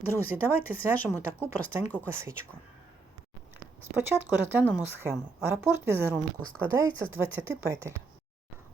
Друзі, давайте зв'яжемо таку простеньку косичку. Спочатку розглянемо схему. Рапорт візерунку складається з 20 петель.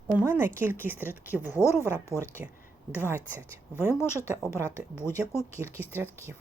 У мене кількість рядків вгору в рапорті 20. Ви можете обрати будь-яку кількість рядків.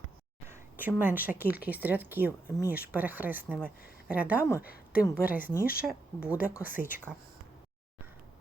Чим менша кількість рядків між перехресними рядами, тим виразніше буде косичка.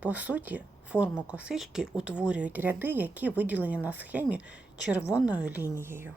По суті, форму косички утворюють ряди, які виділені на схемі червоною лінією.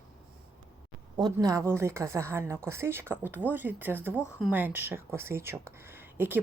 Одна велика загальна косичка утворюється з двох менших косичок, які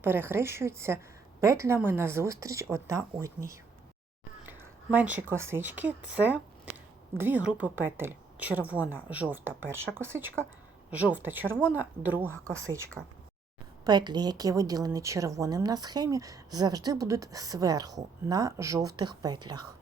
перехрещуються петлями назустріч одна одній. Менші косички це дві групи петель: червона, жовта перша косичка, жовта-червона друга косичка. Петлі, які виділені червоним на схемі, завжди будуть зверху на жовтих петлях.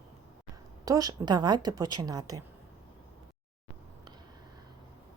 Тож, давайте починати.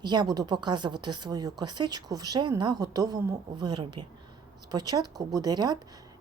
Я буду показувати свою косичку вже на готовому виробі. Спочатку буде ряд,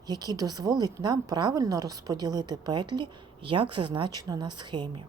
який дозволить нам правильно розподілити петлі, як зазначено на схемі.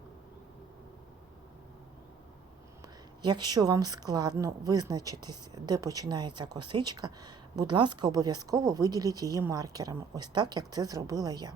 Якщо вам складно визначитись, де починається косичка, будь ласка, обов'язково виділіть її маркерами, ось так, як це зробила я.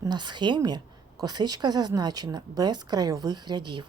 На схемі косичка зазначена без крайових рядів.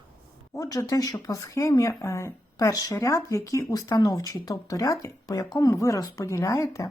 Отже, те, що по схемі е, перший ряд, який установчий, тобто ряд, по якому ви розподіляєте,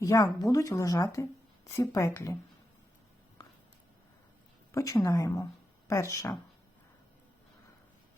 як будуть лежати ці петлі. Починаємо. Перша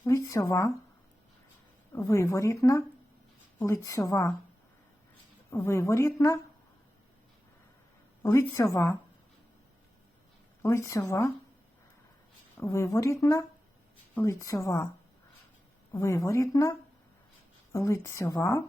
лицьова, виворітна, лицьова, виворітна, лицьова, лицьова, виворітна, лицьова, виворітна, лицьова.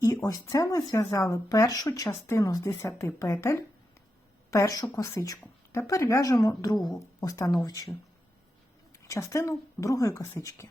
І ось це ми зв'язали першу частину з 10 петель, першу косичку. Тепер в'яжемо другу установчу частину другої косички.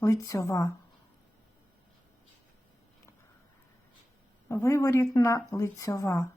Лицьова, виворітна, лицьова,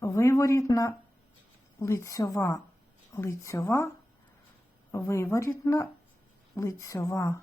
виворітна, лицьова, лицьова, виворітна, лицьова,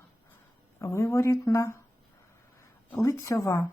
виворітна, лицьова.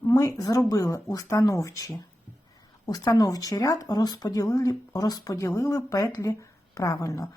Ми зробили установчі, установчий ряд, розподілили, розподілили петлі правильно.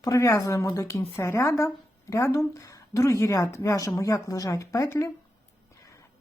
Пров'язуємо до кінця ряду, ряду. Другий ряд в'яжемо, як лежать петлі.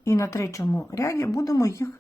І на третьому ряді будемо їх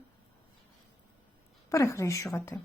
перехрещувати.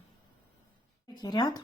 Третій ряд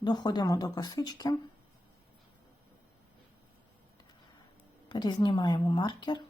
доходимо до косички, перезнімаємо маркер.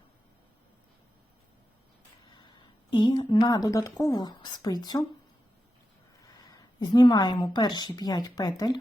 І на додаткову спицю знімаємо перші 5 петель.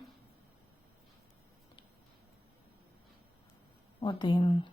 Один,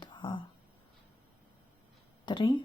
два, три,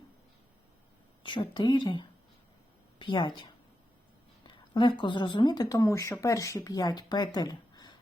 чотири, п'ять. Легко зрозуміти, тому що перші 5 петель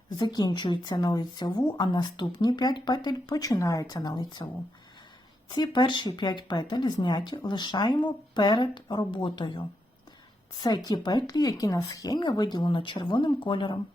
закінчуються на лицеву, а наступні 5 петель починаються на лицеву. Ці перші 5 петель зняті лишаємо перед роботою. Це ті петлі, які на схемі виділено червоним кольором.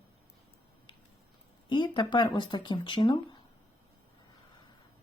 І тепер ось таким чином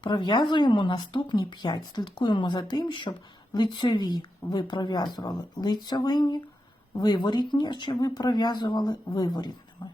пров'язуємо наступні 5. Слідкуємо за тим, щоб лицьові ви пров'язували лицьовими, виворітні, щоб ви пров'язували виворітними.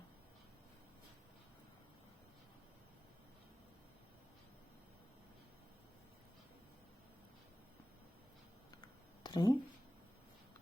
Три,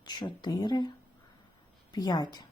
чотири, п'ять.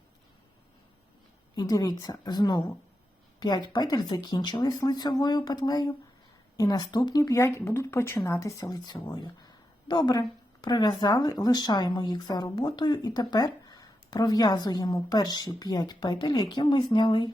І дивіться, знову 5 петель закінчились лицьовою петлею. І наступні 5 будуть починатися лицевою. Добре, пров'язали, лишаємо їх за роботою і тепер пров'язуємо перші 5 петель, які ми зняли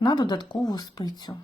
на додаткову спицю.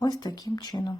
Ось таким чином.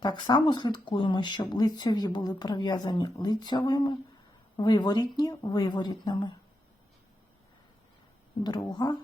Так само слідкуємо, щоб лицьові були пров'язані лицьовими, виворітні виворітними. Друга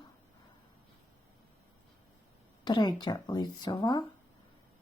третя лицьова,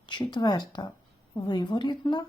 четверта виворітна,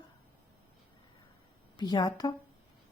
п'ята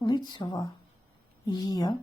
лицьова. Є.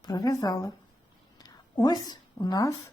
Пров'язали. Ось у нас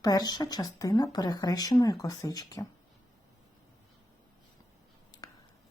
перша частина перехрещеної косички.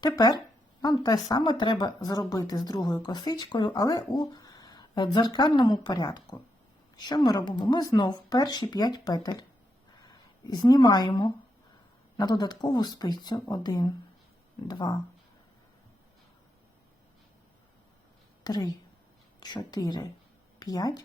Тепер нам те саме треба зробити з другою косичкою, але у е, дзеркальному порядку. Що ми робимо? Ми знов перші 5 петель знімаємо на додаткову спицю 1, 2, 3, 4, 5.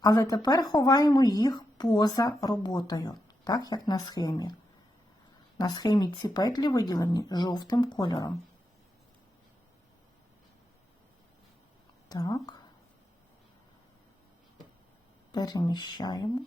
Але тепер ховаємо їх поза роботою, так як на схемі. На схемі ці петлі виділені жовтим кольором. Так. Переміщаємо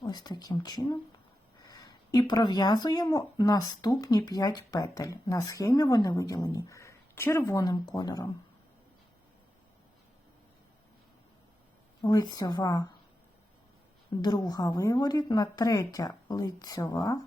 ось таким чином. І пров'язуємо наступні 5 петель. На схемі вони виділені червоним кольором. Лицьова, друга виворітна, третя лицьова,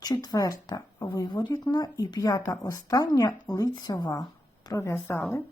четверта виворітна і п'ята остання лицьова. Пров'язали.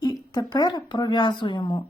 І тепер пров'язуємо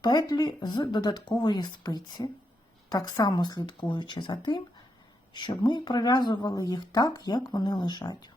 петлі з додаткової спиці, так само слідкуючи за тим, щоб ми пров'язували їх так, як вони лежать.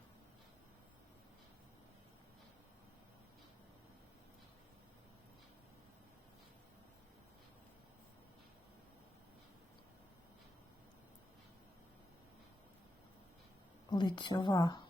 Лицьова.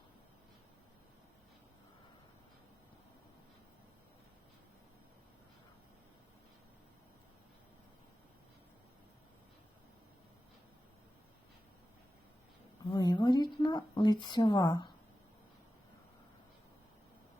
Виворітна, лицьова.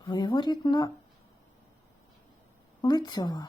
Виворітна, лицьова.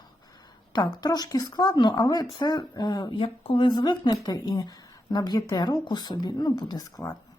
Так, трошки складно, але це, е, як коли звикнете і наб'єте руку собі, ну, буде складно.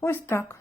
Ось так.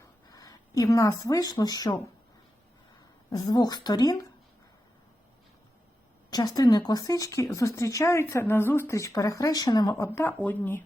І в нас вийшло, що з двох сторін частини косички зустрічаються назустріч перехрещеними одна одній.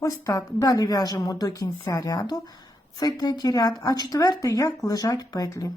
Ось так. Далі в'яжемо до кінця ряду цей третій ряд, а четвертий, як лежать петлі.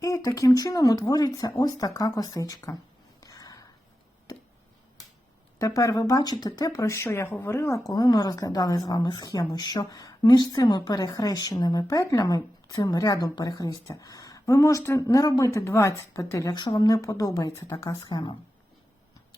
І таким чином утворюється ось така косичка. Тепер ви бачите те, про що я говорила, коли ми розглядали з вами схему, що між цими перехрещеними петлями, цим рядом перехрестя, ви можете не робити 20 петель, якщо вам не подобається така схема.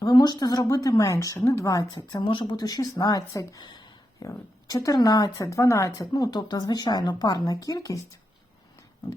Ви можете зробити менше, не 20, це може бути 16, 14, 12, ну, тобто, звичайно, парна кількість.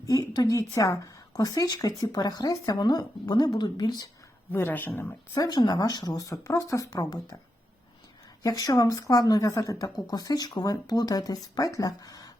І тоді ця косичка, ці перехрестя, вони, вони будуть більш вираженими. Це вже на ваш розсуд. Просто спробуйте. Якщо вам складно в'язати таку косичку, ви плутаєтесь в петлях,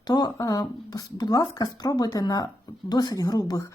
то, е, будь ласка, спробуйте на досить грубих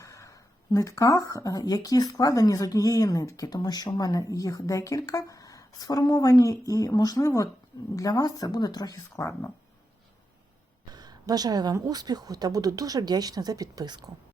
нитках, е, які складені з однієї нитки, тому що в мене їх декілька сформовані, і, можливо, для вас це буде трохи складно. Бажаю вам успіху та буду дуже вдячна за підписку.